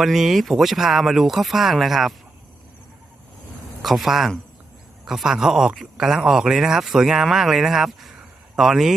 วันนี้ผมก็จะพามาดูข้าวฟ่างนะครับข้าวฟ่างข้าวฟ่างเขาออกกำลังออกเลยนะครับ สวยงามมากเลยนะครับ ตอนนี้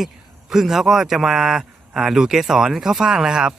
พึ่งเขาก็จะมาดูเกสรข้าวฟ่างนะครับ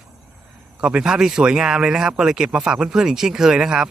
ก็เป็นภาพที่สวยงามเลยนะครับ ก็เลยเก็บมาฝากเพื่อนๆอีกเช่นเคยนะครับ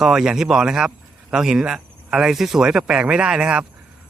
ก็อย่างที่บอกนะครับ เราเห็นอะไรสวยๆแปลกๆไม่ได้นะครับ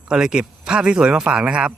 ก็เลยเก็บภาพที่สวยมาฝากนะครับ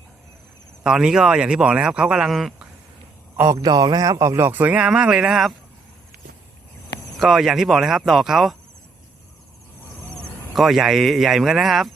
ตอนนี้ก็อย่างที่บอกนะครับเขากำลังออกดอกนะครับ ออกดอกสวยงามมากเลยนะครับ ก็อย่างที่บอกนะครับ ดอกเขาก็ใหญ่ใหญ่เหมือนกันนะครับ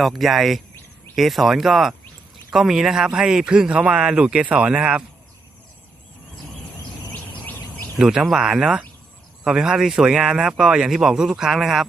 ดอกใหญ่เกสรก็ก็มีนะครับ ให้พึ่งเขามาดูดเกสรนะครับดูดน้ำหวานเนาะก็เป็นภาพที่สวยงามนะครับ ก็อย่างที่บอกทุกๆ ครั้งนะครับ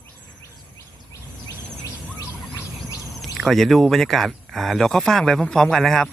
ก็อย่าดูบรรยากาศอ่าดอกข้าวฟ่างไปพร้อม ๆ กันนะครับ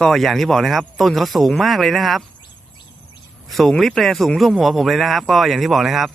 ก็อย่างที่บอกนะครับ ต้นเขาสูงมากเลยนะครับ สูงริบเลยสูงท่วมหัวผมเลยนะครับ ก็อย่างที่บอกนะครับ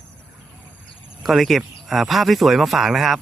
ก็เลยเก็บภาพที่สวยมาฝากนะครับ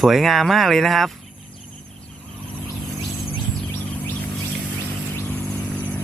สวยงามมากเลยนะครับ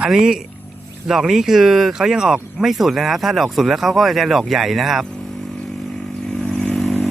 อันนี้ดอกนี้คือเขายังออกไม่สุดนะครับ ถ้าดอกสุดแล้วเขาก็จะดอกใหญ่นะครับ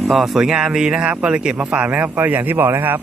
ก็สวยงามดีนะครับ ก็เลยเก็บมาฝากนะครับ ก็อย่างที่บอกนะครับ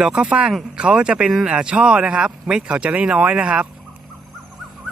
ดอกข้าวฟ่างเขาจะเป็นช่อนะครับ เม็ดเขาจะได้น้อยนะครับ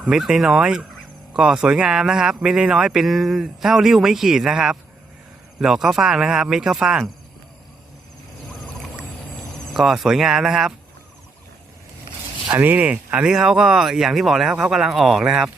เม็ดน้อยๆก็สวยงามนะครับ เม็ดน้อยๆเป็นเท่าริ้วไม่ขีดนะครับ ดอกข้าวฟ่างนะครับ เม็ดข้าวฟ่าง ก็สวยงามนะครับ อันนี้นี่อันนี้เขาก็อย่างที่บอกนะครับเขากำลังออกนะครับ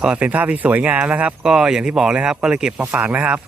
ก็เป็นภาพที่สวยงามนะครับ ก็อย่างที่บอกเลยครับ ก็เลยเก็บมาฝากนะครับ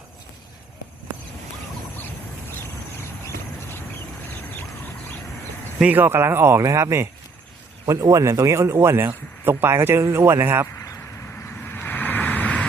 นี่ก็กำลังออกนะครับ นี่อ้วนๆเนี่ยตรงนี้อ้วนๆเนี่ยตรงปลายเขาจะอ้วนๆนะครับ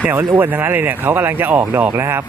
เนี่ยอ้วนๆทั้งนั้นเลยเนี่ยเขากำลังจะออกดอกนะครับ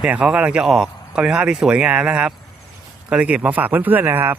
เนี่ยเขากำลังจะออกก็เป็นภาพที่สวยงามนะครับ ก็เลยเก็บมาฝากเพื่อนๆนะครับ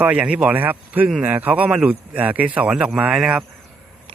ก็อย่างที่บอกนะครับพึ่งเขาก็มาดูดเกสรดอกไม้นะครับ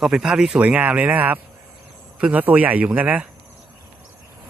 ก็เป็นภาพที่สวยงามเลยนะครับ พึ่งเขาตัวใหญ่อยู่เหมือนกันนะ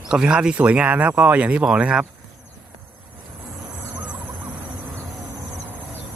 ก็เป็นภาพที่สวยงามนะครับ ก็อย่างที่บอกนะครับ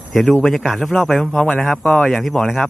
เดี๋ยวดูบรรยากาศรอบๆไปพร้อมๆกันนะครับ ก็อย่างที่บอกนะครับ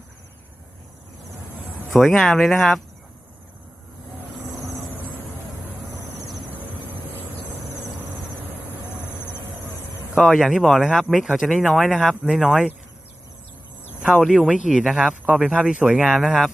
สวยงามเลยนะครับก็อย่างที่บอกนะครับเม็ดเขาจะน้อยๆนะครับน้อยๆเท่าริ้วไม่ขีดนะครับ ก็เป็นภาพที่สวยงามนะครับ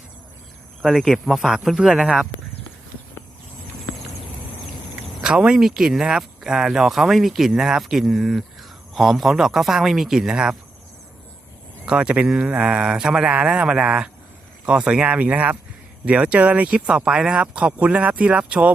ก็เลยเก็บมาฝากเพื่อนๆนะครับ เขาไม่มีกลิ่นนะครับอดอกเขาไม่มีกลิ่นนะครับ กลิ่นหอมของดอกข้าวฟ่างไม่มีกลิ่นนะครับ ก็จะเป็นธรรมดานะธรรมดา ก็สวยงามอีกนะครับ เดี๋ยวเจอในคลิปต่อไปนะครับ ขอบคุณนะครับที่รับชม